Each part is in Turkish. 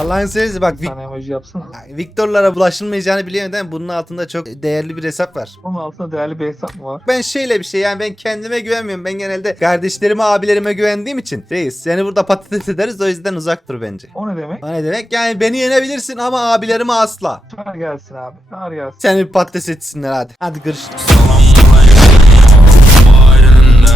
Allah'ın seversen bak Bir tane emoji yapsana. Victor'lara bulaşılmayacağını biliyorum değil mi? Bunun altında çok değerli bir hesap var. Onun altında değerli bir hesap mı var? Ben şeyle bir şey yani ben kendime güvenmiyorum. Ben genelde kardeşlerime, abilerime güvendiğim için. Reis seni burada patates ederiz o yüzden uzak dur bence. O ne demek? O ne demek? Yani beni yenebilirsin ama abilerime asla. Çağır gelsin abi. Çağır gelsin. Seni bir patates etsinler hadi. Hadi görüşürüz.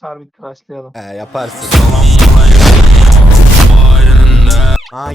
Çağır bir tıraşlayalım. He yaparsın. Yapın.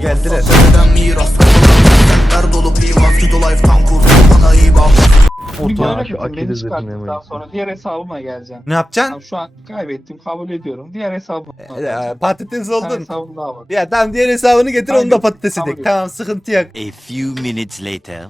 Beni Akides'in çıkarttıktan emojisi. sonra diğer hesabıma geleceğim. Ne yapacaksın? Tamam, şu an kaybettim. Kabul ediyorum. Diğer hesabıma. Ee, patates Bir tane oldun. hesabım daha var. Ya tamam diğer hesabını getir onu da patates tamam. edelim. Tamam sıkıntı yok. A few minutes later.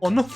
Onu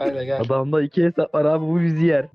Gel gel. Adamda iki hesap var abi bu bizi yer.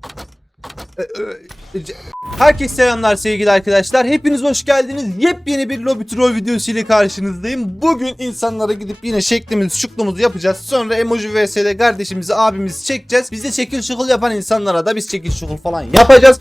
Herkese selamlar sevgili arkadaşlar. Hepiniz hoş geldiniz. Yepyeni bir lobby troll videosu ile karşınızdayım. Bugün insanlara gidip yine şeklimizi şuklumuzu yapacağız. Sonra emoji vs'de kardeşimizi abimizi çekeceğiz. Bize şekil şukul yapan insanlara da biz şekil şukul falan yapacağız.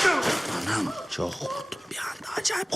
Çok korktum anda acayip.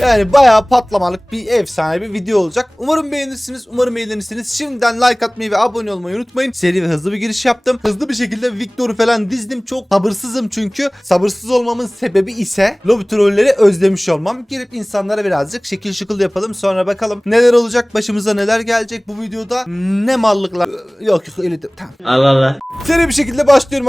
Yani bayağı patlamalık bir efsane bir video olacak. Umarım beğenirsiniz. Umarım eğlenirsiniz. Şimdiden like atmayı ve abone olmayı unutmayın. Seri ve hızlı bir giriş yaptım. Hızlı bir şekilde Victor'u falan dizdim. Çok sabırsızım çünkü. Sabırsız olmamın sebebi ise lobby trolleri özlemiş olmam. Girip insanlara birazcık şekil şukul yapalım. Sonra bakalım neler olacak. Başımıza neler gelecek bu videoda. Ne mallıklar. Yok yok öyle de. Tamam. Allah Allah. Seri bir şekilde başlıyorum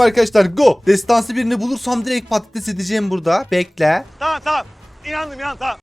arkadaşlar. Go. Destansı birini bulursam direkt patates edeceğim burada. Bekle. Tamam tamam. İnandım inan tamam.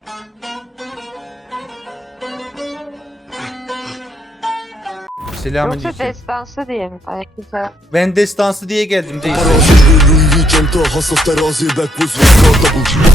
Yoksa Selamünaleyküm. destansı diye mi? Aleykümselam. Ben destansı diye geldim değil. Double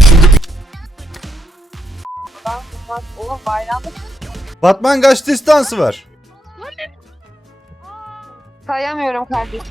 Şimdi Oğlum bayramda Batman kaç destansı var? sayamıyorum kardeşim.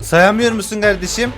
Sayamıyor musun kardeşim?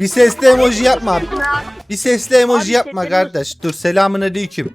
Bir sesli emoji yapma. Bir sesli emoji yapma kardeş. Dur selamun aleyküm.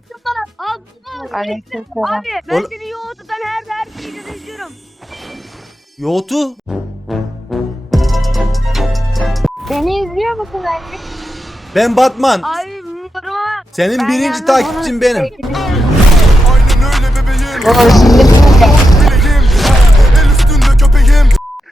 Abi ben Oğlum- seni YouTube'dan her her videoda izliyorum. Yoğurtu. Beni izliyor musun Erkek? Ben Batman. Abi Senin Ben birinci yalnız takipçin benim. aynen öyle bebeğim Oğlum şimdi dinleyeceğim. Bileğim El üstünde köpeğim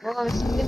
Oğlum şimdi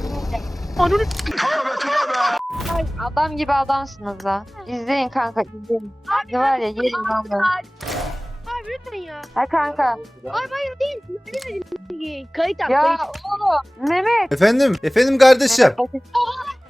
Adam gibi adamsınız ha. İzleyin kanka izleyin. Ne var ya yerim lan ben. abi lütfen ya. Ha kanka. Abi hayır değil. Dedim? Kayıt yap Ya kayıt. oğlum Mehmet. Efendim? Efendim kardeşim. Mehmet bakın.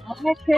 Mehmet şey-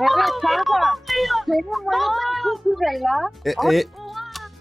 Mehmet kanka. Senin manyak çok güzel la. E, e,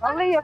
Vallahi lan.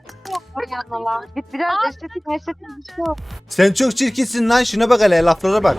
Git biraz estetik estetik bir şey yap. sen çok çirkinsin lan. Şuna bak hele laflara bak.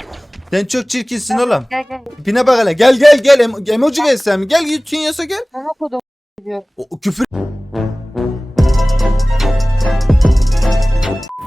Sen çok çirkinsin oğlum. Gel gel. Tipine bak hele. Gel gel gel. Em- emoji versem. Gel git yasa gel. Mama kodum diyor. O, o küfür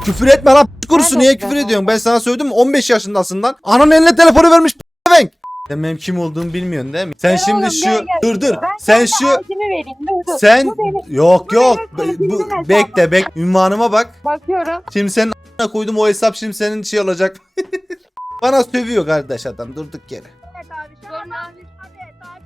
Küfür etme lan kurusu niye küfür ediyorsun? Ben sana söyledim mi? 15 yaşındasın lan. Ananın eline telefonu vermiş p***venk. Sen benim kim olduğumu bilmiyorsun değil mi? Sen Gel şimdi oğlum, şu gel, gel. dur dur. Ben Sen sana şu vereyim. Dur, dur. sen Bu benim. yok bu yok benim bu bekle bek ünvanıma bak. Bakıyorum. Şimdi senin a**ına koydum o hesap şimdi senin şey olacak. Bana sövüyor kardeş adam durduk yere.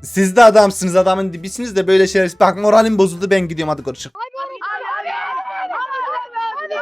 Siz de adamsınız adamın dibisiniz de böyle şeyler. Bak moralim bozuldu ben gidiyorum hadi görüşürüz. Abi abi abi abi abi abi abi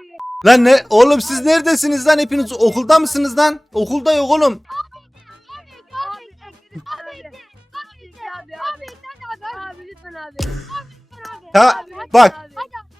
abi Lan ne? Oğlum siz neredesiniz lan? Hepiniz okulda mısınız lan? Okulda yok oğlum. Ta bak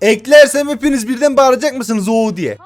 eklersem hepiniz birden bağıracak mısınız o diye.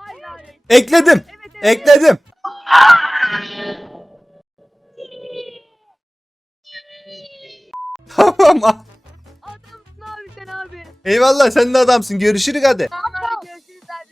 Ekledim. Ekledim. tamam. Eyvallah sen de adamsın. Görüşürük hadi. Abi.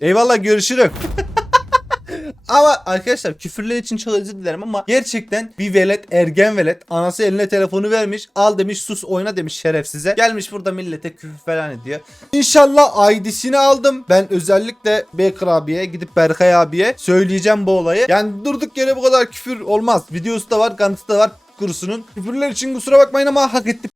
Eyvallah görüşürük. ama arkadaşlar küfürler için çok özür dilerim ama gerçekten bir velet ergen velet anası eline telefonu vermiş al demiş sus oyna demiş şerefsize gelmiş burada millete küfür falan ediyor. İnşallah ID'sini aldım ben özellikle Bekir abiye gidip Berkay abiye söyleyeceğim bu olayı. Yani durduk yere bu kadar küfür olmaz videosu da var kanıtı da var kurusunun. Küfürler için kusura bakmayın ama hak ettik.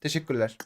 Teşekkürler.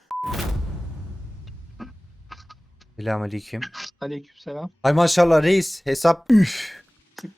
Selamünaleyküm. Aleykümselam. Ay maşallah reis hesap üf.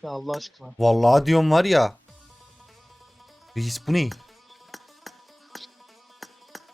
Ne Allah aşkına. Vallahi diyorum var ya. Reis bu ne?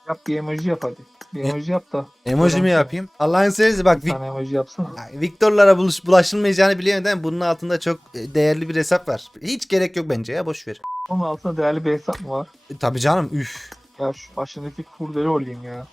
Yap bir emoji yap hadi. Bir emoji yap da. Emoji mi yapayım? Allah'ın seversen bak Bir Vic- tane emoji yapsana. Ya, Victor'lara buluş, bulaşılmayacağını biliyorum değil mi? Bunun altında çok e, değerli bir hesap var. Hiç gerek yok bence ya boş ver. Onun altında değerli bir hesap mı var? E, tabii canım üf. Ya şu başındaki kurdele olayım ya.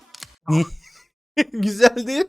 Güzel değil.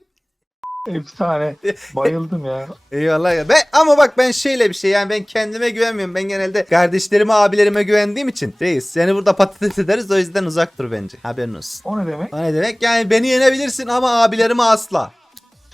Efsane. Bayıldım ya. Eyvallah ya. Ben, ama bak ben şeyle bir şey yani ben kendime güvenmiyorum. Ben genelde kardeşlerime abilerime güvendiğim için. Reis seni burada patates ederiz o yüzden uzak dur bence. Haberin olsun. O ne demek? O ne demek? Yani beni yenebilirsin ama abilerime asla.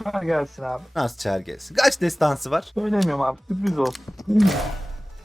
Çağır gelsin abi. Nasıl çağır gelsin? Kaç destansı var? Söylemiyorum abi. Sürpriz olsun.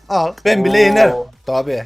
Al. Ben bile Oo. yenerim. Tabii.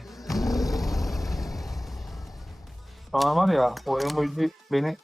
An var ya o emoji beni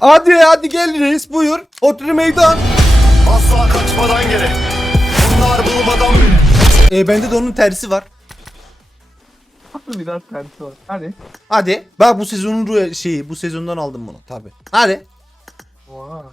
Hadi hadi gel reis buyur. Otur meydan. Asla kaçmadan geri Bunlar bulmadan beni E bende de onun tersi var. bir daha tersi var. Hadi. Hadi. Bak bu sezonun ru- şeyi bu sezondan aldım bunu tabi. Hadi. Oha.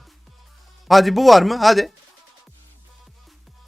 Hadi bu var mı? Hadi.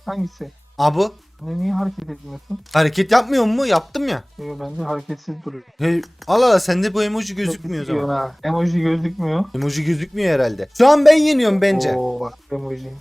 Hangisi? Abu. Ne, niye hareket etmiyorsun? Hareket yapmıyor mu? Yaptım ya. Yo, bence hareketsiz duruyor. Hey, Allah Allah sende bu emoji gözükmüyor o zaman. ha. Emoji gözükmüyor. Emoji gözükmüyor herhalde. Şu an ben yeniyorum bence. Oo bak emoji.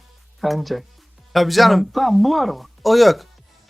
Bence. Tabii canım. Tamam, tamam bu var mı? O yok.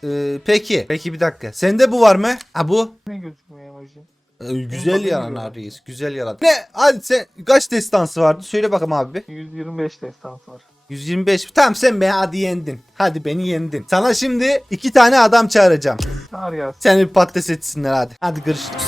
Ee, peki. Peki bir dakika. Sende bu var mı? Ha bu. Ne gözükmüyor emoji? Ee, güzel Bakayım yalan reis. Güzel yalan. Ne? Hadi sen kaç destansı vardı? Söyle bakalım abi. 125 destans var. 125. Tamam sen beni hadi yendin. Hadi beni yendin. Sana şimdi iki tane adam çağıracağım. Çağır gelsin. Seni bir patates etsinler hadi. Hadi görüşürüz.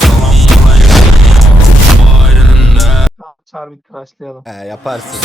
Çağır bir tıraşlayalım. He yaparsın.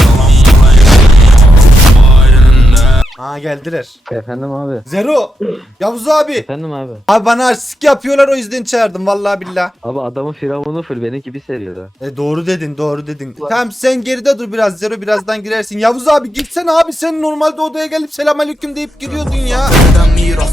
Aa geldiler. Efendim abi. Zero. Yavuz abi. Efendim abi. Abi bana artistik yapıyorlar o yüzden çağırdım vallahi billah. Abi adamın firavunu full benimki gibi seriyor da. E doğru dedin doğru dedin. Tamam sen geride dur biraz Zero birazdan girersin. Yavuz abi gitsene abi sen normalde odaya gelip selamünaleyküm deyip giriyordun ya. Miras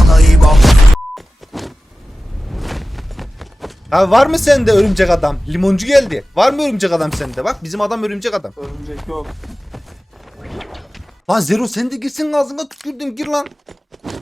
bana iyi bak Ha var mı sende örümcek adam? Limoncu geldi. Var mı örümcek adam sende? Bak bizim adam örümcek adam. Örümcek yok. Lan Zero sen de girsin ağzına tükürdüm gir lan.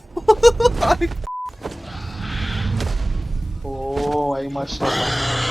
Oo ay maşallah.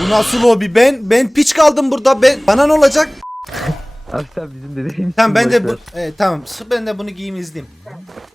Bu nasıl hobi? Ben ben piç kaldım burada. Ben bana ne olacak? Abi sen bizim dediğimiz Tamam ben de bu evet, tamam sı- ben de bunu giyeyim izleyeyim.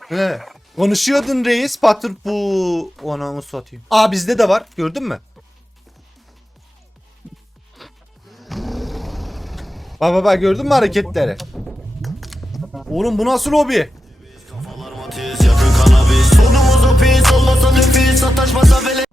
He. Konuşuyordun reis patır bu onu satayım. Aa bizde de var. Gördün mü? Bak bak bak gördün mü hareketleri? Oğlum bu nasıl bile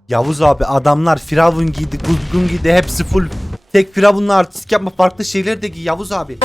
Yavuz abi adamlar firavun giydi, kuzgun giydi hepsi full. Tek firavunla artistik yapma farklı şeyler de giy Yavuz abi.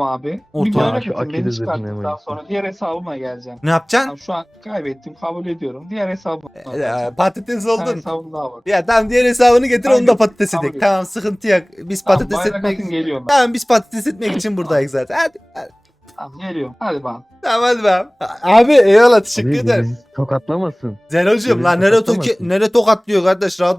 Tamam abi. Orta- bir merak Şu Beni çıkarttıktan hemen. sonra diğer hesabıma geleceğim. Ne yapacaksın? Tamam, şu an kaybettim kabul ediyorum. Diğer hesabıma Ee, geleceğim. patates Bir tane oldun. hesabım daha var. Ya tamam diğer hesabını getir Tamam, onu da patates tamam. edelim. Tamam sıkıntı yok. Biz Tamam, patates bayrak etmek atın geliyorum ben. Tamam biz patates etmek için buradayız zaten. Hadi, hadi. Tamam geliyorum. Hadi bana. Tamam hadi bakalım. Abi eyvallah teşekkür Abi ederim. bizi tokatlamasın. Zerocuğum bizi lan nere, to tokatlamasın. nere tokatlıyor kardeş rahat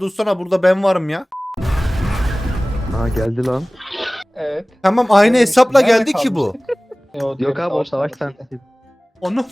dursana burada ben varım ya. Ha geldi lan. Evet. Tamam aynı Evet, hesapla nerede geldi ki bu. kalmıştık? E, Yok abi o savaştan savaş. Onu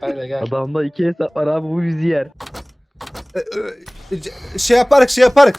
Kayla gel. Adamda iki hesap var abi bu bizi yer. şey yaparak şey yaparak.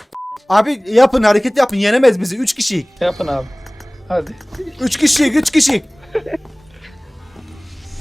Abi yapın hareket yapın yenemez bizi 3 kişiyik. Yapın abi. Hadi. 3 kişiyik 3 kişiyik.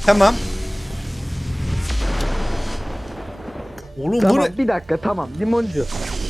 tamam. Oğlum bu Tamam ne? bir dakika tamam limoncu.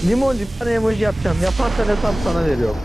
Limoncu bir tane emoji yapacağım. Yaparsan hesap sana veriyorum.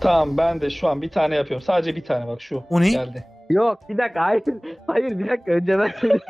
Tamam ben de şu an bir tane yapıyorum. Sadece bir tane bak şu. O ne? Geldi. Yok bir dakika hayır. Hayır bir dakika önce ben senin.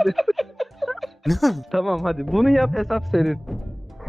tamam hadi bunu yap hesap senin.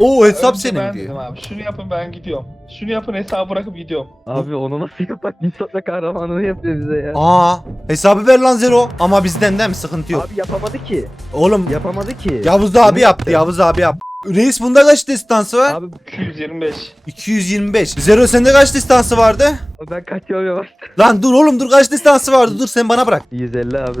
Oo hesap Önce senin ben dedim abi. Şunu yapın ben gidiyorum. Şunu yapın hesabı bırakıp gidiyorum. Abi onu nasıl yapak? Nisot'la kahramanını yapıyor bize ya. Aa hesabı ver lan Zero. Ama bizden değil mi sıkıntı yok. Abi yapamadı ki. Oğlum Yapamadı ki. Yavuz abi yaptı Yavuz abi yaptı. Reis bunda kaç distansı var? Abi 225. 225. Zero sende kaç distansı vardı? ben kaçıyorum yavaş. Lan dur oğlum dur kaç distansı vardı dur sen bana bırak. 150 abi.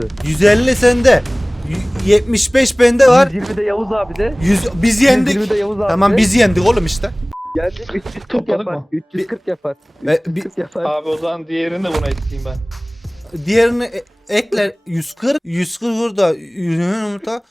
150 sende. Y- 75 bende var. 120 de Yavuz abi de. 100 biz yendik. 120 de Yavuz abi Tamam de. biz yendik oğlum işte. Yendik 340 Topladık yapar. mı? 340 yapar. Ve 340 yapar. Abi o zaman diğerini de buna ekleyeyim ben. diğerini e- ekle 140 140 burada yumurta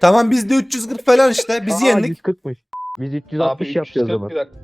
tamam biz de 340 falan işte biz Aa, yendik 140'mış. Biz 360 yapacağız o 340 zaman. bir dakika.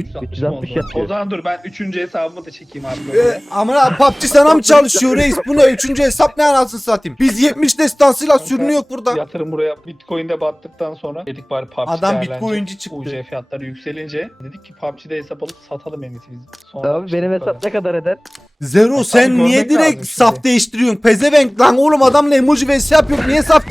360 360 oldu. yapacağız. O zaman dur ben üçüncü hesabımı da çekeyim abi. Ee, amına PUBG sana mı çalışıyor reis? Bu ne? Üçüncü hesap ne anasını satayım? Biz 70 destansıyla sürünüyor burada. Yatırım buraya Bitcoin'de battıktan sonra dedik bari PUBG Adam. Bitcoin'ci çıktı. UC fiyatları yükselince dedik ki PUBG'de hesap alıp satalım en iyisi biz. Sonra Abi benim hesap ne kadar eder? Zero sen niye direkt şimdi. saf değiştiriyorsun? Pezevenk lan oğlum adamla emoji vs yapıyor. Niye saf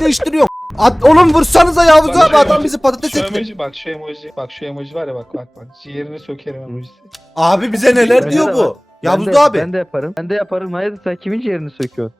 değiştiriyorsun? At, oğlum vursanıza Yavuz Bak abi şu adam emoji- bizi patates Şu etti. emoji bak şu emoji bak şu emoji var ya bak bak bak ciğerini sökerim emojisi. Abi bize neler Bende diyor de var. bu? Yavuz ben de, abi. Ben de yaparım. Ben de yaparım. Hayır sen kimin ciğerini söküyorsun?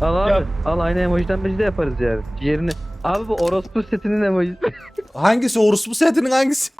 Al abi. Yap. Al aynı emojiden biz de yaparız yani. Ciğerini. Abi bu orospu setinin emojisi. Hangisi orospu setinin hangisi?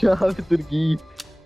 Şu abi dur giyeyim.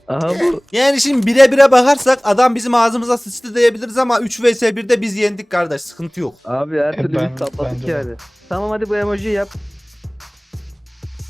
Aha bu. Yani şimdi bire bire bakarsak adam bizim ağzımıza sıçtı diyebiliriz ama 3 vs 1'de biz yendik kardeş. Sıkıntı yok. Abi her E, türlü ben- biz bence de. yani. Tamam hadi bu emojiyi yap.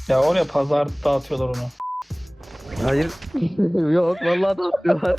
Ya oraya pazar dağıtıyorlar onu. Hayır. Yok vallahi dağıtıyorlar.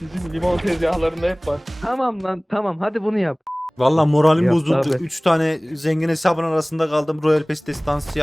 Bizim limon tezgahlarında hep var. tamam lan tamam hadi bunu yap. Valla moralim bozuldu. abi. 3 tane zengin hesabın arasında kaldım. Royal Pass destansı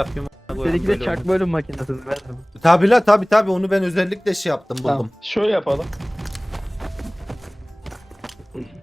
Seninki de çak bölüm makinesi verdim. Tabi la tabi tabi onu ben özellikle şey yaptım buldum. Tamam. Şöyle yapalım.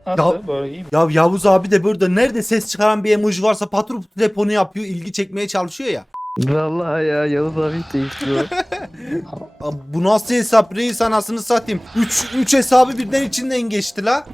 Nasıl? Böyle iyi mi? Ya Yavuz abi de burada nerede ses çıkaran bir emoji varsa patron deponu yapıyor ilgi çekmeye çalışıyor ya. Vallahi ya Yavuz abi hiç değişmiyor. Abi Bu nasıl hesap reis anasını satayım. 3 3 hesabı birden içinden geçti la.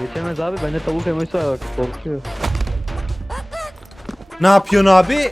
Geçemez abi bende tavuk emojisi var bak korkuyor. Ne yapıyorsun abi?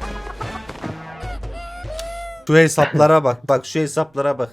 Şu hesaplara bak. Bak şu hesaplara bak.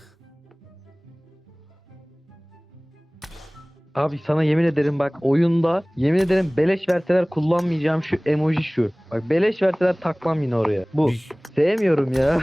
Abi sana yemin ederim bak oyunda yemin ederim beleş verseler kullanmayacağım şu emoji şu. Bak beleş verseler takmam yine oraya. Bu. Sevmiyorum ya.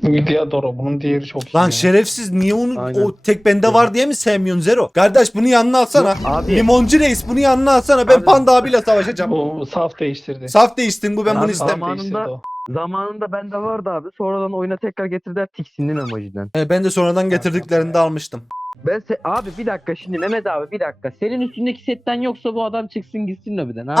Mediadoro. Bunun diğeri çok iyi. Lan ya. şerefsiz niye onu Aynen. o tek bende var diye mi sevmiyorsun Zero? Kardeş bunu yanına alsana. Abi. Limoncu reis bunu yanına alsana. Ben Abi- Panda abiyle savaşacağım. Bu saf değiştirdi. Saf değiştin bu ben bunu Abi istem. zamanında-. Zamanında bende vardı abi. Sonradan oyuna tekrar getirdiler tiksindim emojiden. E, ben de sonradan getirdiklerinde almıştım. Ben se- abi bir dakika şimdi Mehmet abi bir dakika. Senin üstündeki setten yoksa bu adam çıksın gitsin lobiden abi.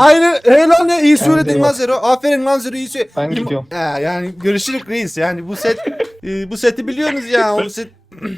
Aynen helal ne iyi söyledin lan yok. Zero. Aferin lan Zero iyi söyle. Ben gidiyorum. He, yani görüşürük reis. Yani bu set e, bu seti biliyorsunuz ya. O set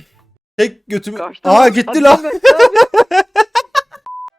tek götümü. Kaçtı Aa lan. gitti Hadi lan. Mehmet abi.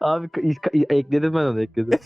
Abi is- ekledim ben onu ekledim.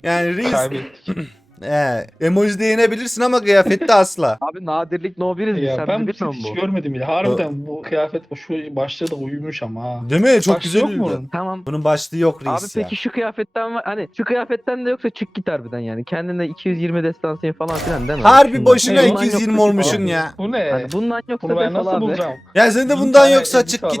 Yani reis Kaybettik. he, emoji de yenebilirsin ama kıyafette asla. Abi nadirlik no biriz biz ya sen ben bu bilmiyor seti hiç musun? görmedim bile. Harbiden bu kıyafet şu başlığı da uyumuş ama ha. Değil mi? Çok Başlığı güzel yok mu? Tamam. Bunun başlığı yok reis Abi ya. peki şu kıyafetten var hani şu kıyafetten de yoksa çık git harbiden yani. Kendine 220 destansın falan filan deme. Harbi Şundan. boşuna Bundan 220 yoksa- olmuşsun Abi, ya. Bu ne? Hani bundan yoksa Bunu ben defol nasıl abi. bulacağım? Ya senin de bundan yoksa çık git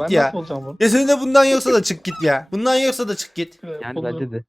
ben ya. Nasıl bulacağım bunu? Ya senin de bundan yoksa da çık git ya. Bundan yoksa da çık git. Yani Buldum. bence de.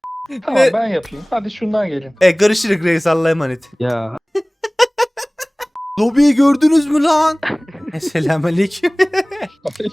Tamam Ve- ben yapayım. Hadi şundan gelin. E görüşürük reis Allah'a emanet. Ya Lobiyi gördünüz mü lan? E, Selamünaleyküm.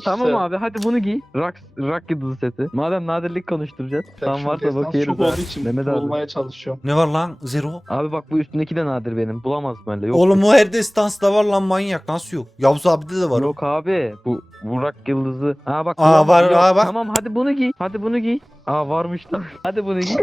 tamam abi hadi bunu giy. Rock, rock yıldızı seti. Madem nadirlik konuşturacağız. Tam varsa bakıyoruz çok ha. için Mehmet abi. bulmaya çalışıyorum. ne var lan? Zero. Abi bak bu üstündeki de nadir benim. Bulamaz bende. Yok. Oğlum o her destansta var lan manyak. Nasıl yok? Yavuz abide de var. Yok abi. Bu Burak yıldızı. Aa bak. Aa, bulamaz. var, Yok. aa, bak. Tamam hadi bunu giy. Hadi bunu giy. Aa varmış lan. Hadi bunu giy.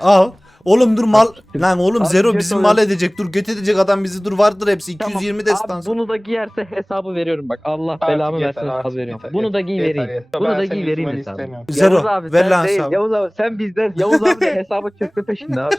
Al. Oğlum dur mal. Lan oğlum Abi, Zero jet bizi oluyor. mal edecek. Dur göt edecek adam bizi. Dur vardır hepsi. Tamam. 220 Abi destansı. bunu da giyerse hesabı veriyorum bak. Allah Artık belamı yeter, versin artık hesabı veriyorum. yeter, Bunu da giy yeter, vereyim. yeter. Bunu Ben da senin giy vereyim üzülmeni hesabı. istemiyorum. Zero. Yavuz abi ver sen lan değil. hesabı. Yavuz abi sen bizden. Yavuz abi de hesabı çökme peşinde abi.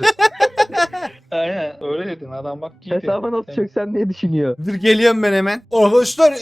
Aynen öyle dedin adam bak giydi. Hesabı nasıl çöksen diye düşünüyor. Dur geliyorum ben hemen. Arkadaşlar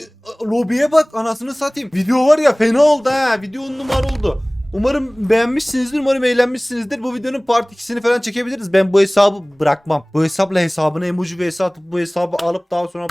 lobiye bak anasını satayım. Video var ya fena oldu ha. Video on numara oldu. Umarım beğenmişsinizdir. Umarım eğlenmişsinizdir. Bu videonun part 2'sini falan çekebiliriz. Ben bu hesabı bırakmam. Bu hesapla hesabına emoji ve hesap bu hesabı alıp daha sonra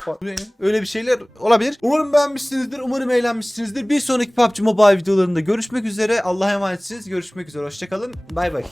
öyle bir şeyler olabilir. Umarım beğenmişsinizdir. Umarım eğlenmişsinizdir. Bir sonraki PUBG Mobile videolarında görüşmek üzere. Allah'a emanetsiniz. Görüşmek üzere. Hoşçakalın. Bay bay.